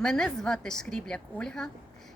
Мене звати Шкрібляк Ольга.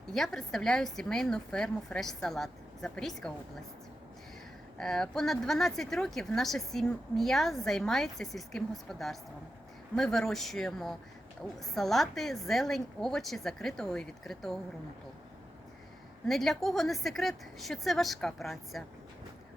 Я представляю сімейну ферму Фреш Салат Запорізька область. Е, Понад 12 років наша сім'я займається сільським господарством. Ми вирощуємо салати, зелень, овочі закритого і відкритого ґрунту. Не для кого не секрет, що це важка праця,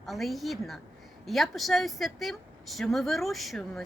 але й гідна. Я пишаюся тим, що ми вирощуємо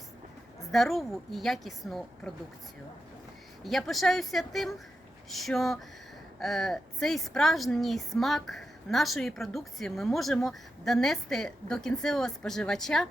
здорову і якісну продукцію. Я пишаюся тим, що е, цей справжній смак нашої продукції ми можемо донести до кінцевого споживача,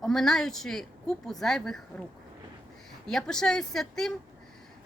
оминаючи купу зайвих рук. Я пишаюся тим,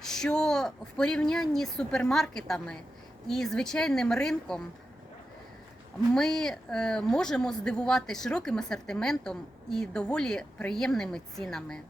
що в порівнянні з супермаркетами і звичайним ринком ми е, можемо здивувати широким асортиментом і доволі приємними цінами.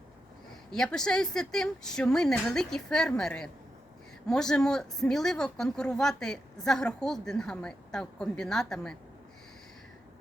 Я пишаюся тим, що ми, невеликі фермери, можемо сміливо конкурувати з агрохолдингами та комбінатами.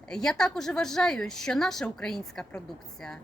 Я також вважаю, що наша українська продукція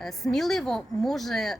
е, сміливо може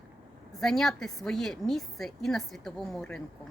зайняти своє місце і на світовому ринку.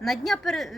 На дня е,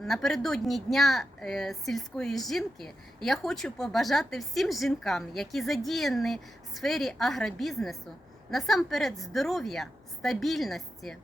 Напередодні Дня е, сільської жінки я хочу побажати всім жінкам, які задіяні в сфері агробізнесу, насамперед здоров'я, стабільності,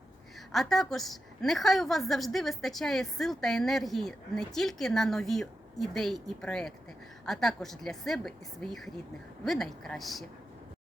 а також нехай у вас завжди вистачає сил та енергії не тільки на нові ідеї і проекти, а також для себе і своїх рідних. Ви найкращі.